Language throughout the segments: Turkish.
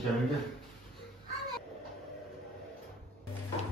şekerim gel. Dur. Bu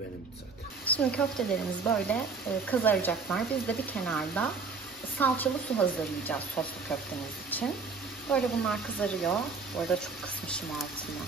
benim zaten. Şimdi köftelerimiz böyle e, kızaracaklar. Biz de bir kenarda salçalı su hazırlayacağız soslu köftemiz için. Böyle bunlar kızarıyor. Bu arada çok kısmışım altına.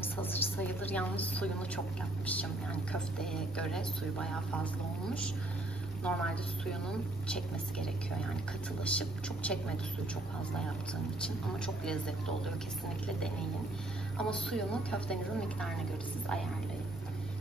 Köftelerimiz hazır sayılır. Yalnız suyunu çok yapmışım. Yani köfteye göre suyu bayağı fazla olmuş. Normalde suyunun çekmesi gerekiyor. Yani katılaşıp çok çekmedi suyu çok fazla yaptığım için. Ama çok lezzetli oluyor. Kesinlikle deneyin. Ama suyunu köftenizin miktarına göre siz ayarlayın.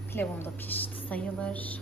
Pilavım da pişti sayılır.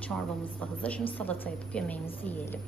Çorbamız da hazır. Şimdi salata yapıp yemeğimizi yiyelim.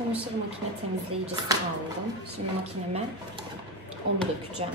Çamaşır makine temizleyicisi aldım. Şimdi makineme onu dökeceğim.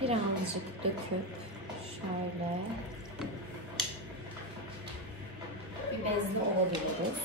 Birazcık döküp şöyle bir bezle olabiliriz.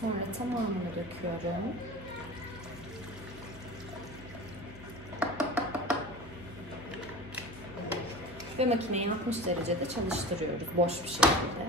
Sonra tamamını döküyorum. Ve makineyi 60 derecede çalıştırıyoruz boş bir şekilde.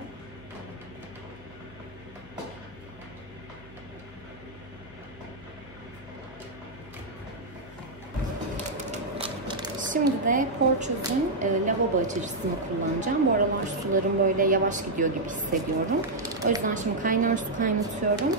Şimdi de Porçöz'ün e, lavabo açıcısını kullanacağım. Bu aralar sularım böyle yavaş gidiyor gibi hissediyorum. O yüzden şimdi kaynar su kaynatıyorum.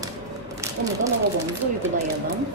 Onu da lavabomuza uygulayalım.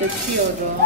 Döküyorum.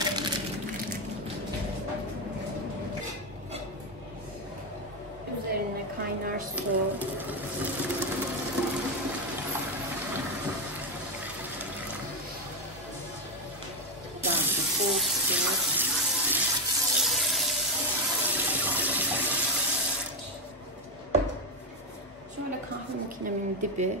Şöyle kahve makinemin dibi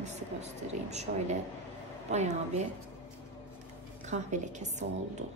nasıl göstereyim? Şöyle bayağı bir kahve lekesi oldu.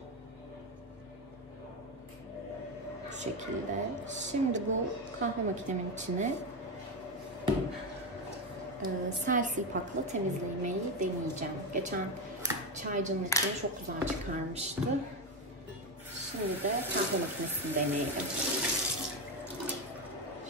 Bu şekilde. Şimdi bu kahve makinemin içine e, sel silpakla temizlemeyi deneyeceğim. Geçen çaycının içine çok güzel çıkarmıştı. Şimdi de kahve makinesini deneyelim.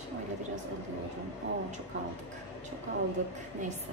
Şöyle biraz alıyorum. Oo, çok aldık. Çok aldık. Neyse.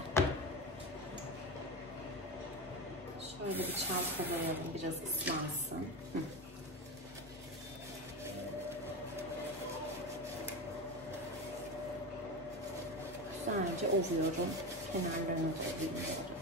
Şöyle bir çalkalayalım. Biraz ıslansın. Hı. Güzelce ovuyorum. Kenarlarını da ovayım bu arada.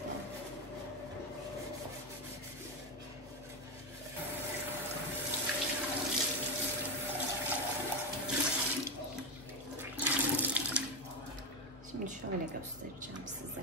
Şimdi şöyle göstereceğim size.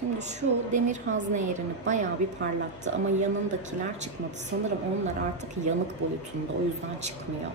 Şimdi şu demir hazne yerini bayağı bir parlattı ama yanındakiler çıkmadı. Sanırım onlar artık yanık boyutunda o yüzden çıkmıyor.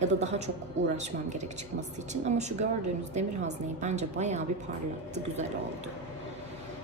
Ya da daha çok uğraşmam gerek çıkması için. Ama şu gördüğünüz demir hazneyi bence bayağı bir parlattı. Güzel oldu.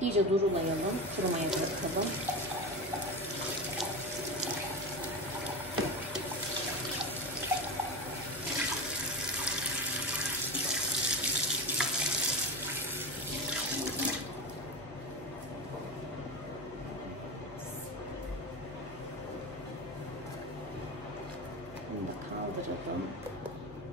İyice durulayalım. Kurumaya bırakalım.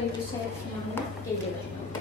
Burayı bir şey yapayım. Geliyorum.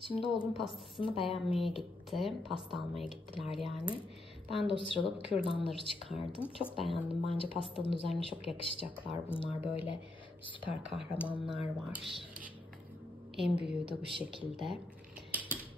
Şimdi oğlum pastasını beğenmeye gitti. Pasta almaya gittiler yani. Ben de o sırada bu kürdanları çıkardım. Çok beğendim. Bence pastanın üzerine çok yakışacaklar. Bunlar böyle süper kahramanlar var. En büyüğü de bu şekilde.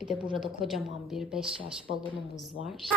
Bir de burada kocaman bir 5 yaş balonumuz var.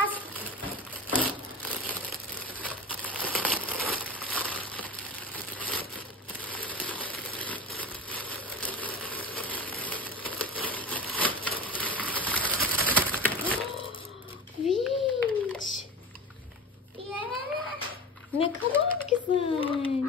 Ne kadar güzel.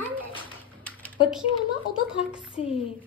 Bakayım ona. O da taksi.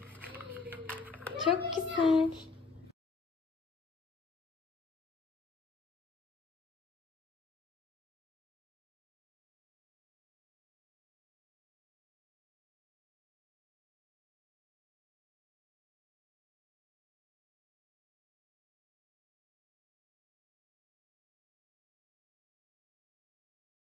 Çok güzel.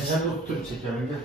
Geçen de oturup çekelim gel.